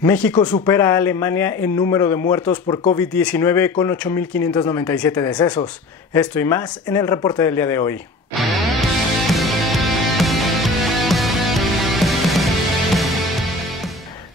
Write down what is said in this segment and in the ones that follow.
México supera a Alemania en número de muertos por COVID-19 con 8.597 decesos. Esto y más en el reporte del día de hoy.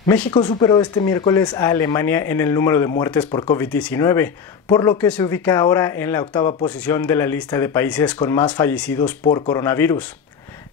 México superó este miércoles a Alemania en el número de muertes por COVID-19, por lo que se ubica ahora en la octava posición de la lista de países con más fallecidos por coronavirus.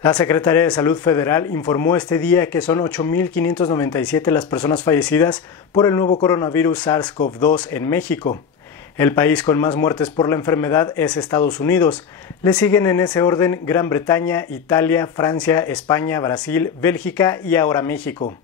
La Secretaría de Salud Federal informó este día que son 8.597 las personas fallecidas por el nuevo coronavirus SARS-CoV-2 en México. El país con más muertes por la enfermedad es Estados Unidos. Le siguen en ese orden Gran Bretaña, Italia, Francia, España, Brasil, Bélgica y ahora México.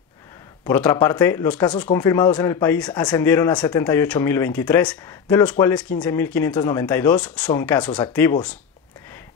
Por otra parte, los casos confirmados en el país ascendieron a 78.023, de los cuales 15.592 son casos activos.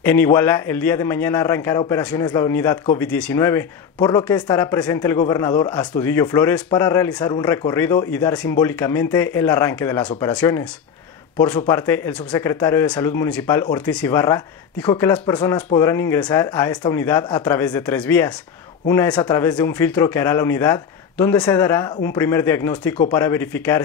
En Iguala, el día de mañana arrancará operaciones la unidad COVID-19, por lo que estará presente el gobernador Astudillo Flores para realizar un recorrido y dar simbólicamente el arranque de las operaciones. Por su parte, el subsecretario de Salud Municipal Ortiz Ibarra dijo que las personas podrán ingresar a esta unidad a través de tres vías. Una es a través de un filtro que hará la unidad, donde se dará un primer diagnóstico para verificar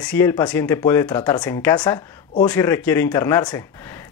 si el paciente puede tratarse en casa o si requiere internarse.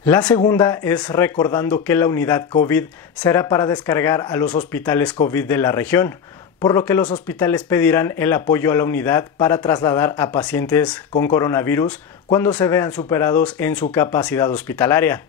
La segunda es recordando que la unidad COVID será para descargar a los hospitales COVID de la región, por lo que los hospitales pedirán el apoyo a la unidad para trasladar a pacientes con coronavirus cuando se vean superados en su capacidad hospitalaria.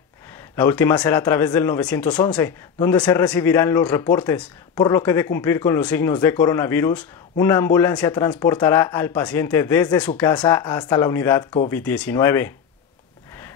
La última será a través del 911, donde se recibirán los reportes, por lo que de cumplir con los signos de coronavirus, una ambulancia transportará al paciente desde su casa hasta la unidad COVID-19.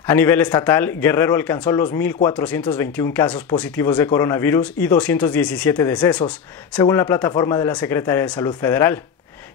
A nivel estatal, Guerrero alcanzó los 1.421 casos positivos de coronavirus y 217 decesos, según la plataforma de la Secretaría de Salud Federal.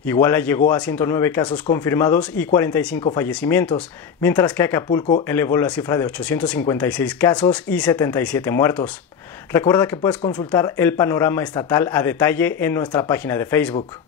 Iguala llegó a 109 casos confirmados y 45 fallecimientos, mientras que Acapulco elevó la cifra de 856 casos y 77 muertos. Recuerda que puedes consultar el panorama estatal a detalle en nuestra página de Facebook.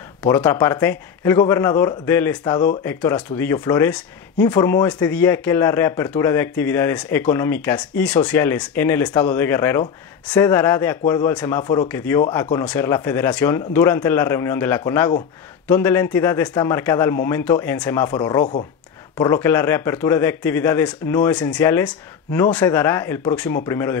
Por otra parte, el gobernador del estado, Héctor Astudillo Flores, informó este día que la reapertura de actividades económicas y sociales en el estado de Guerrero se dará de acuerdo al semáforo que dio a conocer la federación durante la reunión de la CONAGO, donde la entidad está marcada al momento en semáforo rojo por lo que la reapertura de actividades no esenciales no se dará el próximo primero de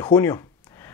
junio.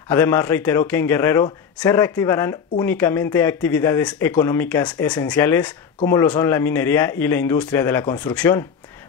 Además, reiteró que en Guerrero se reactivarán únicamente actividades económicas esenciales como lo son la minería y la industria de la construcción,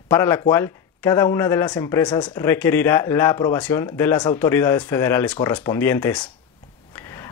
para la cual cada una de las empresas requerirá la aprobación de las autoridades federales correspondientes.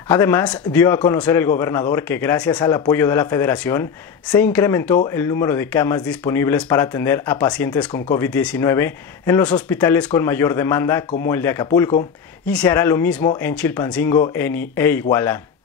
Además, dio a conocer el gobernador que gracias al apoyo de la federación se incrementó el número de camas disponibles para atender a pacientes con COVID-19 en los hospitales con mayor demanda como el de Acapulco y se hará lo mismo en Chilpancingo e Iguala.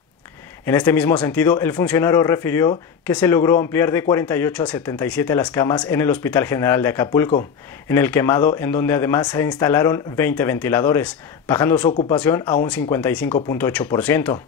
En este mismo sentido, el funcionario refirió que se logró ampliar de 48 a 77 las camas en el Hospital General de Acapulco, en el quemado en donde además se instalaron 20 ventiladores, bajando su ocupación a un 55.8%.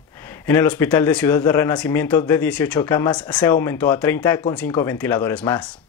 En el Hospital de Ciudad de Renacimiento de 18 camas se aumentó a 30 con 5 ventiladores más.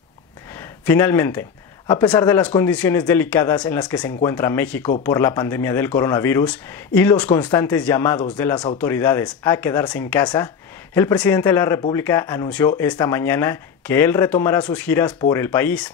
Finalmente, a pesar de las condiciones delicadas en las que se encuentra México por la pandemia del coronavirus y los constantes llamados de las autoridades a quedarse en casa, el presidente de la República anunció esta mañana que él retomará sus giras por el país.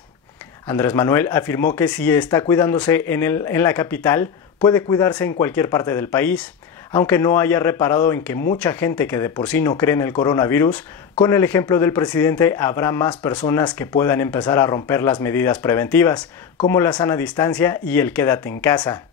Andrés Manuel afirmó que si está cuidándose en, en la capital, puede cuidarse en cualquier parte del país aunque no haya reparado en que mucha gente que de por sí no cree en el coronavirus, con el ejemplo del presidente habrá más personas que puedan empezar a romper las medidas preventivas, como la sana distancia y el quédate en casa.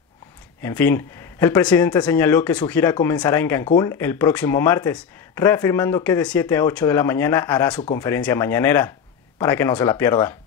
En fin, el presidente señaló que su gira comenzará en Cancún el próximo martes, reafirmando que de 7 a 8 de la mañana hará su conferencia mañanera, para que no se la pierda.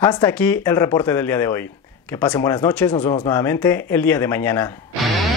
Hasta aquí el reporte del día de hoy. Que pasen buenas noches, nos vemos nuevamente el día de mañana.